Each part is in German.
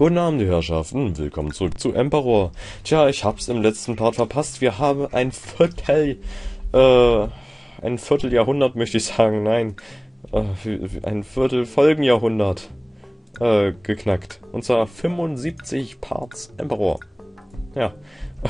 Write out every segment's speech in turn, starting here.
Guten Abend, die Herrschaften. Willkommen zurück zu Emperor. Tja, ich hab's im letzten Part verpasst. Wir haben ein Viertel, äh, ein Vierteljahrhundert möchte ich sagen. Nein, äh, ein Viertel Folgenjahrhundert, äh, geknackt. Und zwar 75 Parts Emperor. Ja,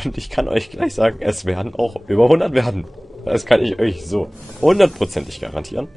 und ich kann euch gleich sagen, es werden auch über 100 werden. Das kann ich euch so hundertprozentig garantieren.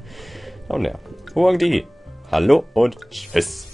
Und ja, Huang Di. Hallo und tschüss.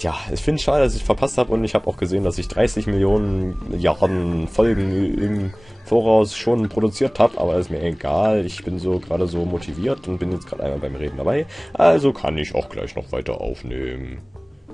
Tja, ich finde es schade, dass ich verpasst habe und ich habe auch gesehen, dass ich 30 Millionen Jahren Folgen im Voraus schon produziert habe, aber ist mir egal. Ich bin so gerade so motiviert und bin jetzt gerade einmal beim Reden dabei. Also kann ich auch gleich noch weiter aufnehmen.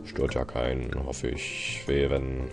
Stört ja keinen, hoffe ich. Wenn.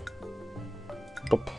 Upp.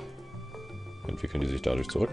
Entwickeln die sich dadurch zurück.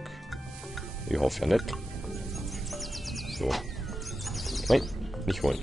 Ich hoffe ja nicht. So. Nein, nicht holen.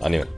Annehmen.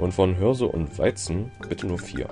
Und von Hörse und Weizen bitte nur vier.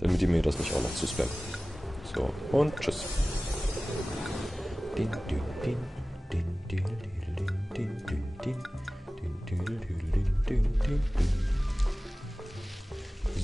Damit ihr mir das nicht auch noch zu spammen. So, und tschüss.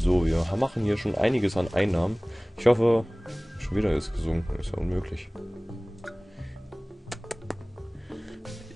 So, wir machen hier schon einiges an Einnahmen. Ich hoffe, schon wieder ist gesunken. Ist ja unmöglich.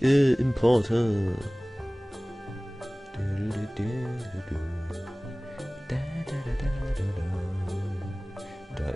Äh, Importer.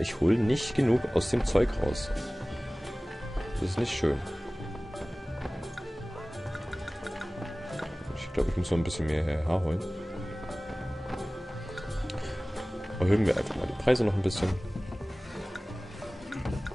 Ich hole nicht genug aus dem Zeug raus. Das ist nicht schön. Ich glaube, ich muss noch ein bisschen mehr herholen. Erhöhen wir einfach mal die Preise noch ein bisschen.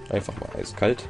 Einfach mal eiskalt.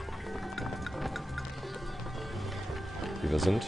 Wie wir sind.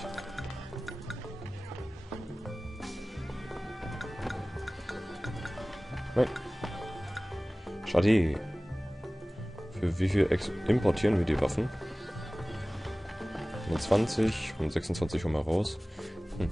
Schade. Für wie viel importieren wir die Waffen? 20 und 26 holen wir raus. Hm.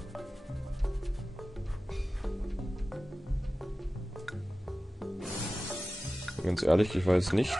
Ganz ehrlich, ich weiß nicht,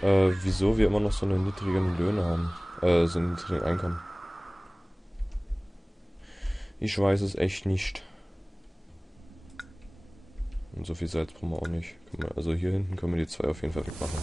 äh, wieso wir immer noch so eine niedrigen Löhne haben. Äh, so einen niedrigen Einkommen. Ich weiß es echt nicht. Und so viel Salz brauchen wir auch nicht. Also hier hinten können wir die zwei auf jeden Fall wegmachen.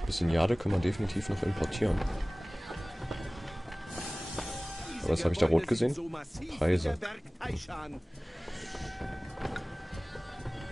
Ein bisschen Jade können wir definitiv noch importieren. Aber was habe ich da rot gesehen? Preise. Hm.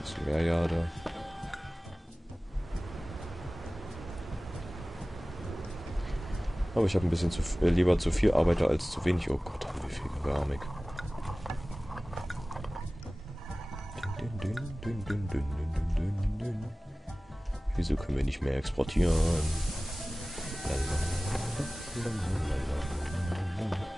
Bisschen mehr Jade. Aber ich habe ein bisschen zu, äh, lieber zu viel Arbeiter als zu wenig. Oh Gott, wie viel Keramik. Wieso können wir nicht mehr exportieren?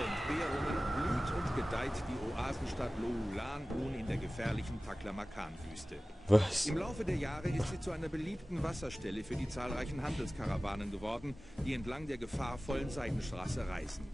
Entbehrungen blüht und gedeiht die Oasenstadt Loulan nun in der gefährlichen Taklamakan-Wüste. Was? Im Laufe der Jahre ist sie zu einer beliebten Wasserstelle für die zahlreichen Handelskarawanen geworden, die entlang der gefahrvollen Seidenstraße reisen.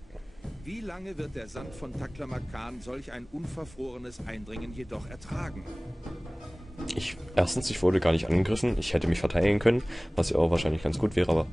Wie lange wird der Sand von Taklamakan solch ein unverfrorenes Eindringen jedoch ertragen? Ich, erstens, ich wurde gar nicht angegriffen. Ich hätte mich verteidigen können, was ja auch wahrscheinlich ganz gut wäre, aber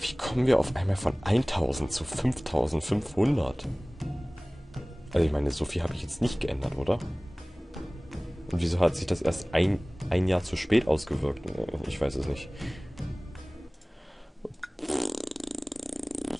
wie kommen wir auf einmal von 1000 zu 5500? Also ich meine, so viel habe ich jetzt nicht geändert, oder? Und wieso hat sich das erst ein, ein Jahr zu spät ausgewirkt? Ich weiß es nicht.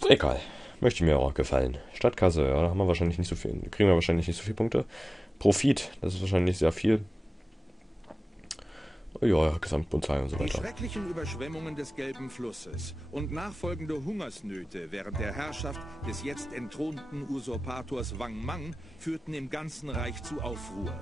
Egal. Möchte mir auch gefallen. Stadtkasse, ja, da haben wir wahrscheinlich nicht so viel. Kriegen wir wahrscheinlich nicht so viele Punkte. Profit, das ist wahrscheinlich sehr viel. Ja, Gesamtpunktzahl und so weiter. Die schrecklichen Überschwemmungen des Gelben Flusses und nachfolgende Hungersnöte während der Herrschaft des jetzt entthronten Usurpators Wang Mang führten im ganzen Reich zu Aufruhr.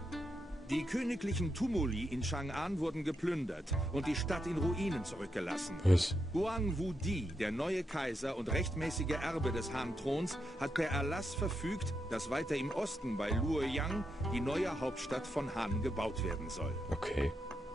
Die königlichen Tumuli in Chang'an wurden geplündert und die Stadt in Ruinen zurückgelassen. Was? Guang Wudi, der neue Kaiser und rechtmäßige Erbe des Han-Throns, hat per Erlass verfügt, dass weiter im Osten bei Luoyang die neue Hauptstadt von Han gebaut werden soll. Okay.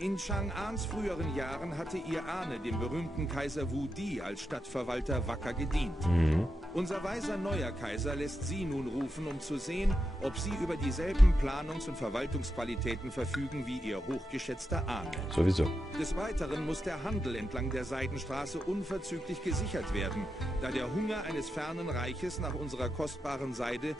In Chang'ans früheren Jahren hatte ihr Ahne dem berühmten Kaiser Wu Di als Stadtverwalter wacker gedient. Mhm. Unser weiser neuer Kaiser lässt sie nun rufen, um zu sehen, ob sie über dieselben Planungs- und Verwaltungsqualitäten verfügen wie ihr hochgeschätzter Ahne. Sowieso. Des Weiteren muss der Handel entlang der Seidenstraße unverzüglich gesichert werden, da der Hunger eines fernen Reiches nach unserer kostbaren Seide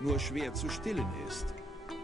nur schwer zu stillen ist.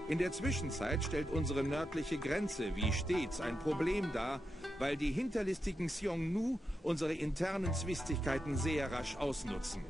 In der Zwischenzeit stellt unsere nördliche Grenze wie stets ein Problem dar, weil die hinterlistigen Xiongnu unsere internen Zwistigkeiten sehr rasch ausnutzen.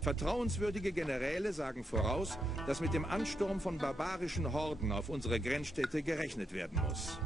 Vertrauenswürdige Generäle sagen voraus, dass mit dem Ansturm von barbarischen Horden auf unsere Grenzstädte gerechnet werden muss.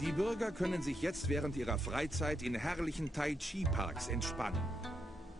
Die Bürger können sich jetzt während ihrer Freizeit in herrlichen Tai Chi Parks entspannen.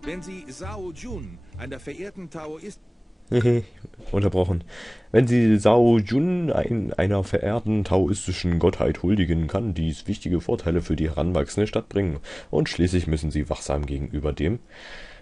Wenn sie Sao Jun, einer verehrten Taoist Unterbrochen. Wenn sie Sao Jun, ein, einer verehrten taoistischen Gottheit, huldigen, kann dies wichtige Vorteile für die heranwachsende Stadt bringen. Und schließlich müssen sie wachsam gegenüber dem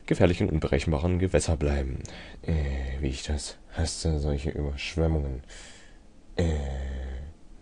gefährlichen und berechenbaren Gewässer bleiben. Äh, wie ich das hasse, solche Überschwemmungen. Äh,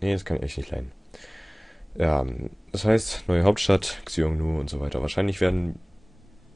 nee, das kann ich echt nicht leiden. Ja, das heißt, neue Hauptstadt, Xiongnu und so weiter. Wahrscheinlich werden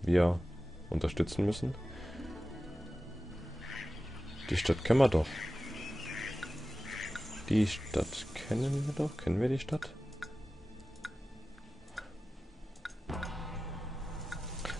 wir unterstützen müssen. Die Stadt kennen wir doch. Die Stadt kennen wir doch. Kennen wir die Stadt?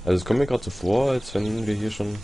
Also es kommt mir gerade so vor, als wenn wir hier schon...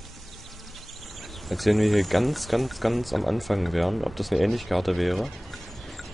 Als wenn wir hier ganz, ganz, ganz am Anfang wären. Ob das eine ähnliche Karte wäre?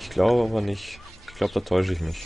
Ich glaube aber nicht. Ich glaube, da täusche ich mich.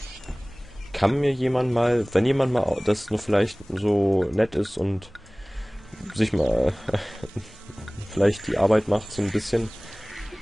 Kann mir jemand mal, wenn jemand mal das nur vielleicht so nett ist und sich mal vielleicht die Arbeit macht so ein bisschen.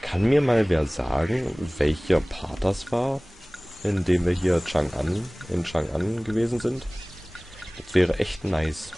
Kann mir mal wer sagen, welcher Part das war, in dem wir hier Chang'an, in Chang'an gewesen sind? Das wäre echt nice.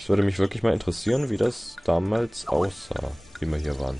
Es würde mich wirklich mal interessieren, wie das damals aussah, wie wir hier waren.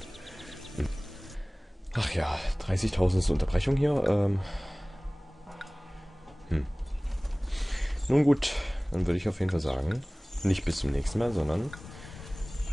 Hm. Ach ja, 30.000 Unterbrechung hier. Ähm. Hm. Nun gut, dann würde ich auf jeden Fall sagen, nicht bis zum nächsten Mal, sondern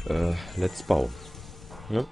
äh, Let's Bau. Ja?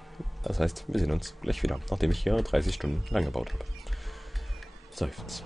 Das heißt, wir sehen uns gleich wieder, nachdem ich hier 30 Stunden lang gebaut habe. Seufz.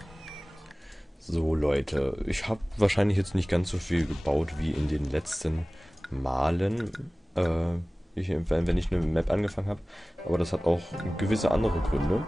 So Leute, ich habe wahrscheinlich jetzt nicht ganz so viel gebaut wie in den letzten Malen, äh, ich, wenn ich eine Map angefangen habe. Aber das hat auch gewisse andere Gründe.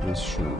Das ist schon...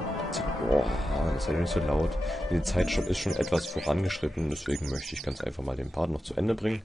Boah, das ist ja nicht so laut. Die Zeit schon, ist schon etwas vorangeschritten, deswegen möchte ich ganz einfach mal den Part noch zu Ende bringen.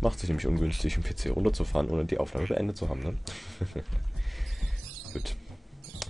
Macht sich nämlich ungünstig, einen PC runterzufahren, ohne die Aufnahme beendet zu haben, ne? Gut.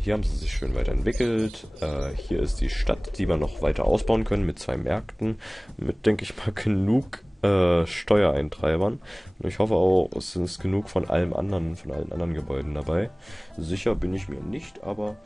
Hier haben sie sich schön weiterentwickelt. Äh, hier ist die Stadt, die wir noch weiter ausbauen können mit zwei Märkten. Mit, denke ich mal, genug äh, Steuereintreibern. Und ich hoffe auch, es ist genug von allem anderen, von allen anderen Gebäuden dabei. Sicher bin ich mir nicht, aber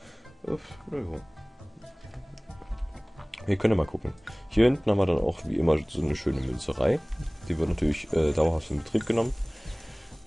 äh, naja. Wir können ja mal gucken. Hier hinten haben wir dann auch wie immer so eine schöne Münzerei. Die wird natürlich äh, dauerhaft in Betrieb genommen.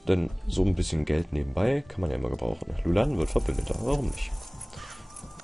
Denn so ein bisschen Geld nebenbei kann man ja immer gebrauchen. Lulan wird Verbündeter, warum nicht?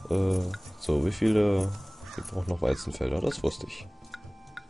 Äh, so, wie viele... Wir brauchen noch Weizenfelder, das wusste ich.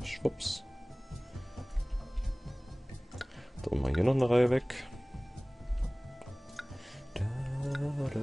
Schwupps. Da machen wir hier noch eine Reihe weg. Da, da,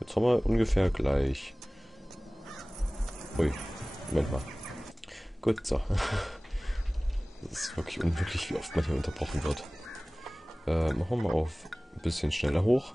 Jetzt haben wir ungefähr gleich. Ui, Moment mal. Gut, so. Das ist wirklich unmöglich, wie oft man hier unterbrochen wird. Äh, machen wir mal auf ein bisschen schneller hoch.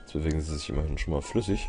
Jetzt bewegen sie sich immerhin schon mal flüssig.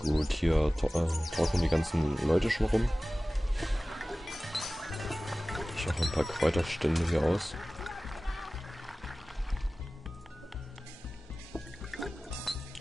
Gut, hier äh, tauchen die ganzen Leute schon rum. Ich mache ein paar Kräuterstände hier aus.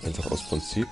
Einfach aus Prinzip.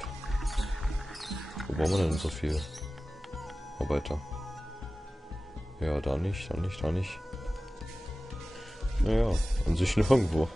Wo brauchen wir denn so viel Arbeiter? Ja, da nicht, da nicht, da nicht. Naja, an sich nirgendwo.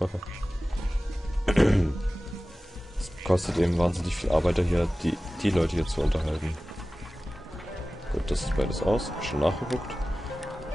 Es kostet eben wahnsinnig viel Arbeiter hier, die, die Leute hier zu unterhalten. Gut, das ist beides aus. Hab schon nachgeguckt.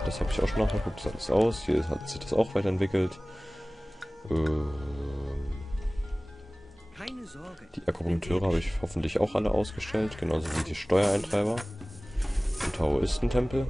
Das habe ich auch schon nachgeguckt. Das ist alles aus. Hier hat sich das auch weiterentwickelt. Ähm die Akupunkteure habe ich hoffentlich auch alle ausgestellt, genauso wie die Steuereintreiber. Den Taoistentempel.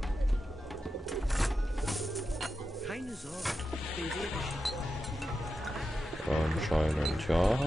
Anscheinend, ja.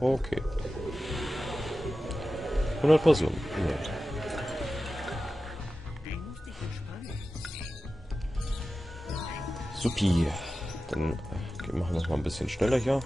Okay. 100 Personen. Ja. Supi. Dann äh, machen es mal ein bisschen schneller hier.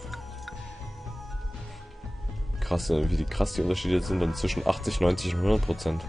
Krass, wie die krass die Unterschiede sind dann zwischen 80, 90 und 100 Prozent.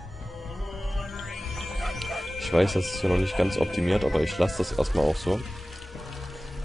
Ich weiß, das ist ja noch nicht ganz optimiert, aber ich lasse das erstmal auch so.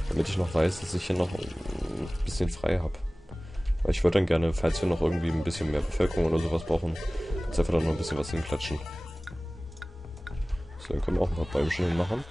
Damit ich noch weiß, dass ich hier noch ein bisschen frei habe. Weil ich würde dann gerne, falls wir noch irgendwie ein bisschen mehr Bevölkerung oder sowas brauchen, jetzt einfach noch ein bisschen was hinklatschen. So, dann können wir auch ein paar Bäumchen machen.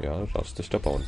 Ja, du darfst dich da bauen.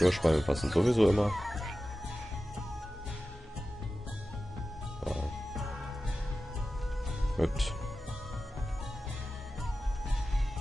Kirschbäume passen sowieso immer. Ja. Gut.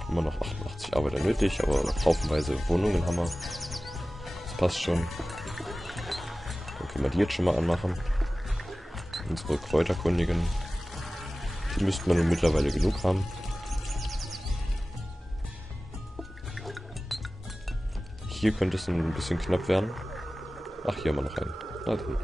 Immer noch 88 Arbeiter nötig, aber haufenweise Wohnungen haben wir. Das passt schon. Dann können wir die jetzt schon mal anmachen. Unsere Kräuterkundigen. Die müssten wir nun mittlerweile genug haben. Hier könnte es ein bisschen knapp werden. Ach, hier haben wir noch einen. Na dann.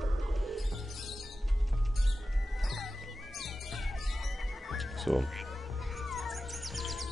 So.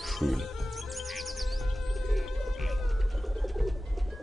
Schön.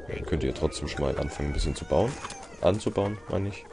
Dann könnt ihr trotzdem schon mal anfangen, ein bisschen zu bauen. Anzubauen, meine ich.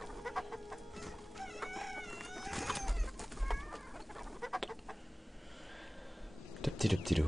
Dipti-dipti-du.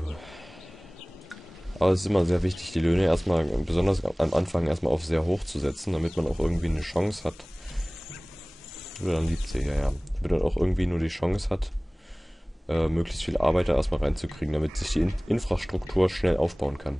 Aber es ist immer sehr wichtig, die Löhne erstmal, besonders am Anfang erstmal auf sehr hoch zu setzen, damit man auch irgendwie eine Chance hat. Oder dann liebt sie, ja, ja. Damit man auch irgendwie nur die Chance hat, äh, möglichst viele Arbeiter erstmal reinzukriegen, damit sich die In Infrastruktur schnell aufbauen kann.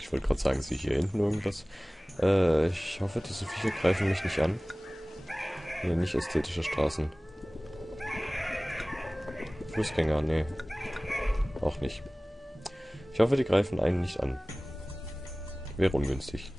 Ich wollte gerade sagen, sehe ich hier hinten irgendwas? Äh, ich hoffe, diese Viecher greifen mich nicht an. Nee, nicht ästhetische Straßen. Fußgänger, nee. Auch nicht. Ich hoffe, die greifen einen nicht an. Wäre ungünstig.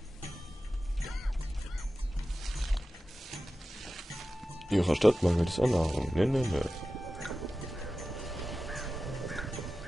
Ihrer Stadt mangelt es an Nahrung. Ne, ne, ne.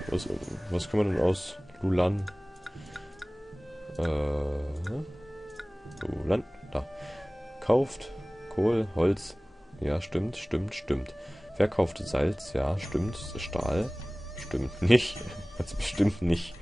Was, was kann man denn aus Lulan? Äh, Lulan, da. Kauft Kohl, Holz. Ja, stimmt, stimmt, stimmt. Verkaufte Salz, ja, stimmt. Stahl, stimmt nicht. Also bestimmt nicht.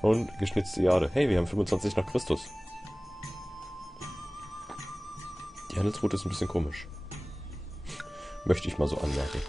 Und geschnitzte Jade. Hey, wir haben 25 nach Christus. Die Handelsroute ist ein bisschen komisch. Möchte ich mal so anmerken.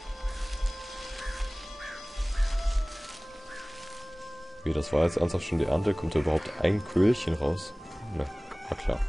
Wie, das war jetzt ernsthaft schon die Ernte? Kommt da überhaupt ein Köhlchen raus? Ne, war klar.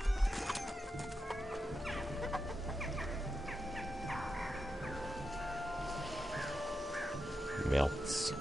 März.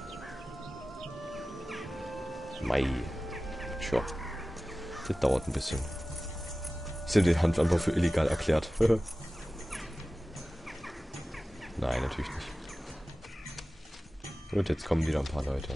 Mai. Tja. Das dauert ein bisschen. Ist ja die Hand einfach für illegal erklärt. Nein, natürlich nicht. Und jetzt kommen wieder ein paar Leute.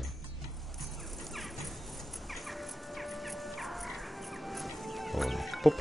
Und pupp.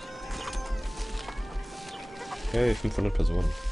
Hey, 500 Personen.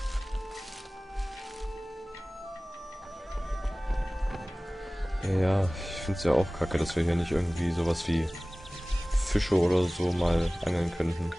Ja, ich finde es ja auch kacke, dass wir hier nicht irgendwie sowas wie Fische oder so mal angeln könnten.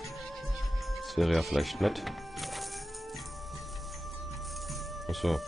Das wäre ja vielleicht nett. Achso.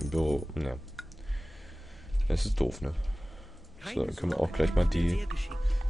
Im Büro, ne. Das ist doof, ne? So, dann können wir auch gleich mal die,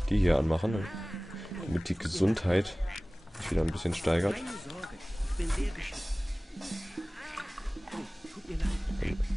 die hier anmachen, damit die Gesundheit sich wieder ein bisschen steigert.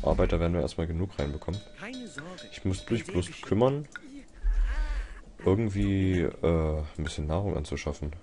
Arbeiter werden wir erstmal genug reinbekommen. Ich muss mich bloß kümmern, irgendwie äh, ein bisschen Nahrung anzuschaffen.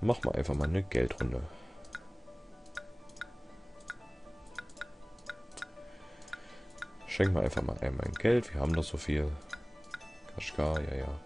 Mach mal einfach mal eine Geldrunde. Schenk mal einfach mal einmal ein Geld. Wir haben doch so viel. Kaschka, ja, ja.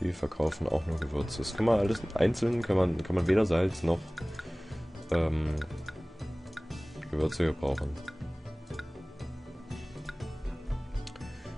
Die verkaufen auch nur Gewürze. Das kann man alles einzeln, kann man, kann man weder Salz noch ähm, Gewürze gebrauchen.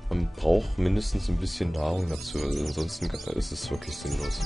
Man braucht mindestens ein bisschen Nahrung dazu, also ansonsten ist es wirklich sinnlos.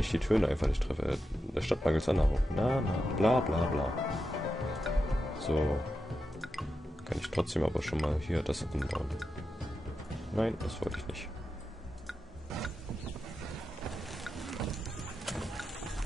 ich die Töne einfach nicht treffe. Der Stadt mangels Annahrung. Na, na, bla, bla, bla. So. Kann ich trotzdem aber schon mal hier das anbauen. Nein, das wollte ich nicht.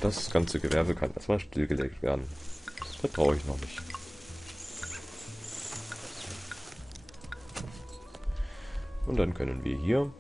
Das ganze Gewerbe kann erstmal stillgelegt werden. Das brauche ich noch nicht. Und dann können wir hier...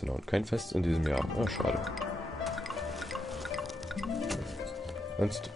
Genau. Kein Fest in diesem Jahr. Ah, schade.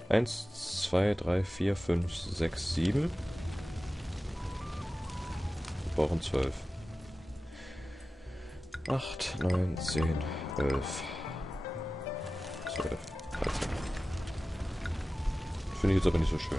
1, 2, 3, 4, 5, 6, 7. Wir brauchen 12. 8, 9, 10, 11. 12, 13. Finde ich jetzt aber nicht so schön.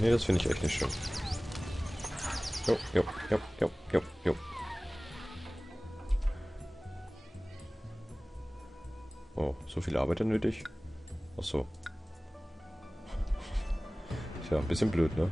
Nee, das finde ich echt nicht schön. Jo, jo, jo, jo, jo, jo. Oh, so viele Arbeiter nötig? Ach so. Tja, ein bisschen blöd, ne?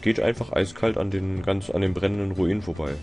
Geht einfach eiskalt an den ganz an den brennenden Ruinen vorbei.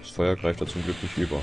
Das Feuer greift da zum Glück nicht über.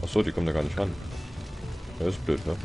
Ach so, die kommen da gar nicht ran. Das ist blöd, ne?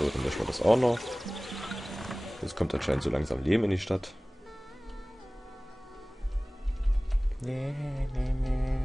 So, dann löschen wir das auch noch. Jetzt kommt anscheinend so langsam Leben in die Stadt. Nee, nee, nee.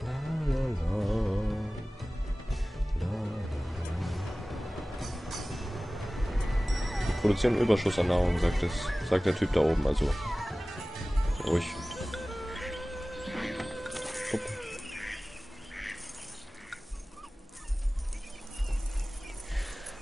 La, la, la. Die produzieren Überschuss an Nahrung, sagt, es, sagt der Typ da oben, also ruhig.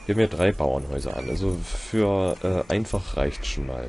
Wir haben hier drei Bauernhäuser an, also für äh, einfach reicht schon mal.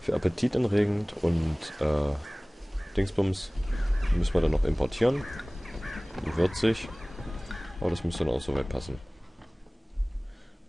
Für appetitanregend und äh, Dingsbums müssen wir dann noch importieren. Würzig. Aber das müsste dann auch soweit passen.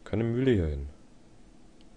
Keine Mühle hier hin.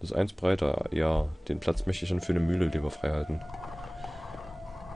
Das ist eins breiter. Ja, den Platz möchte ich dann für eine Mühle lieber freihalten.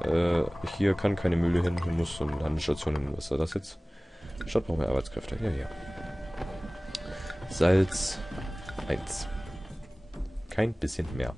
Äh, hier kann keine Mühle hin. Hier muss so eine Landestation hin. Was ist das jetzt? Stadt brauchen wir Arbeitskräfte. Ja, ja. Salz 1. Kein bisschen mehr.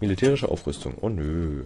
Militärische Aufrüstung. Oh nö.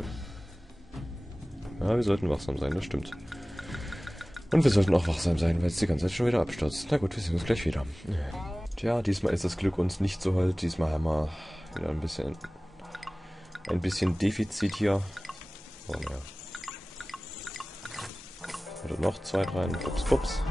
Ja, wir sollten wachsam sein, das stimmt. Und wir sollten auch wachsam sein, weil es die ganze Zeit schon wieder abstürzt. Na gut, wir sehen uns gleich wieder. Tja, diesmal ist das Glück uns nicht so halt. Diesmal haben wir wieder ein bisschen ein bisschen Defizit hier. Oh, ja. Oder noch zwei rein. Pups, pups.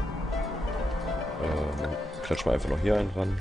Ähm, klatschen wir einfach noch hier einen dran.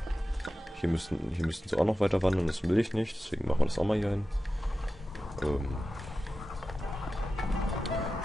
Hier müssten, hier müssten sie auch noch weiter wandern, das will ich nicht, deswegen machen wir das auch mal hier hin. Ähm,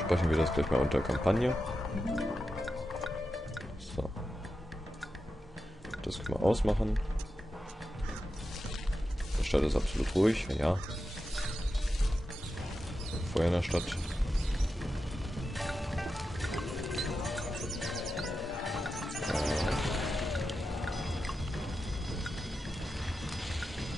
sprechen wir das gleich mal unter Kampagne. So. Das können wir ausmachen. Die Stadt ist absolut ruhig, ja. Feuer in der Stadt.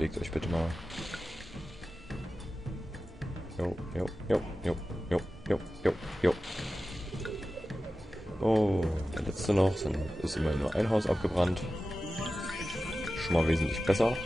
Bewegt euch bitte mal. Jo, jo, jo, jo, jo, jo, jo, jo. Oh, der letzte noch. Dann ist immerhin nur ein Haus abgebrannt. Schon mal wesentlich besser.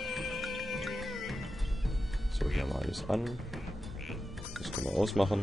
So, hier mal alles an. Das können wir ausmachen.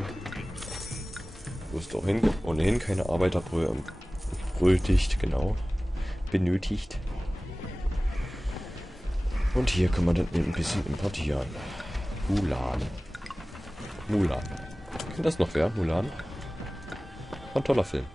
Du wirst auch hin, ohnehin keine Arbeiterbrühe brülldicht, genau. Benötigt. Und hier können wir dann ein bisschen importieren. Mulan. Mulan. Kennt das noch wer? Mulan? War ein toller Film.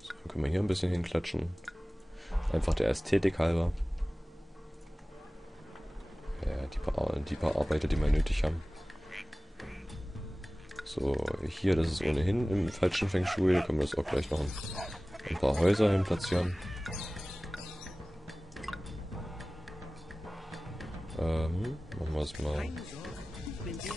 So, können wir hier ein bisschen hinklatschen. Einfach der Ästhetik halber. Ja, die paar, die paar Arbeiter, die wir nötig haben. So, hier, das ist ohnehin im falschen Feng Shui. Können wir das auch gleich noch Ein paar Häuser hin platzieren.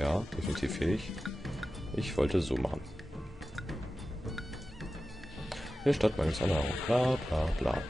Ja, definitiv fähig. Ich wollte so machen. Hier Stadtmangels Annahrung, bla bla bla.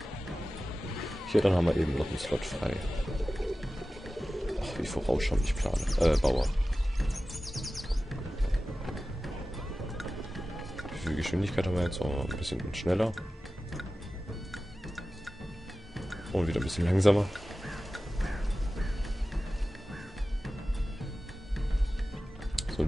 Hier, dann haben wir eben noch einen Slot frei. Ach, wie vorausschauen ich plane. Äh, Bauer. Wie viel Geschwindigkeit haben wir jetzt? Oh, ein bisschen schneller. Und wieder ein bisschen langsamer.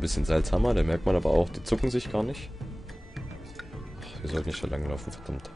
Bisschen Salzhammer, da merkt man aber auch, die zucken sich gar nicht. Ach, wir sollten nicht so lange laufen, verdammt.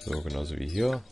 So, genauso wie hier.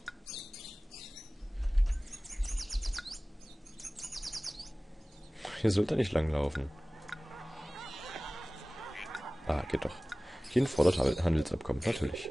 Hier sollte er nicht lang laufen. Ah, geht doch. Jeden fordert Handelsabkommen, natürlich.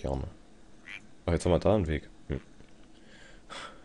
Gerne. Ach, jetzt haben wir da einen Weg. Hm.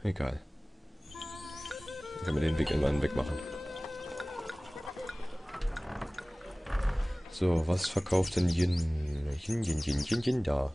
Egal. Dann können wir den Weg irgendwann wegmachen. So, was verkauft denn Yin? Yin, Yin, Yin, Yin, Yin da.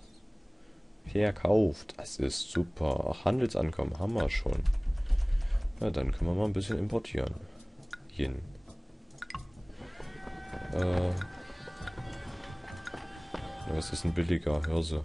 Verkauft. Das ist super. Ach, Handelsankommen haben wir schon. Na, dann können wir mal ein bisschen importieren. Yin. Äh. Was ist ein billiger Hirse?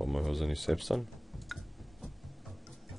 Bauen wir Hirse nicht selbst an?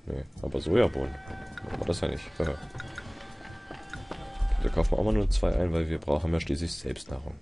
Nee, aber Sojabohnen. War das ja nicht. da kaufen wir auch mal nur zwei ein, weil wir brauchen ja schließlich Selbstnahrung.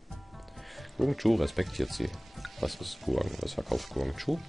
Guangzhou respektiert sie. Was ist Guang? Was verkauft Guangzhou?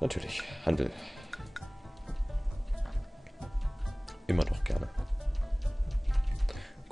Natürlich, Handel.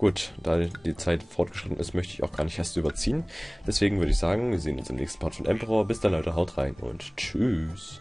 Gut, da die Zeit fortgeschritten ist, möchte ich auch gar nicht erst überziehen. Deswegen würde ich sagen, wir sehen uns im nächsten Part von Emperor. Bis dann, Leute, haut rein und tschüss.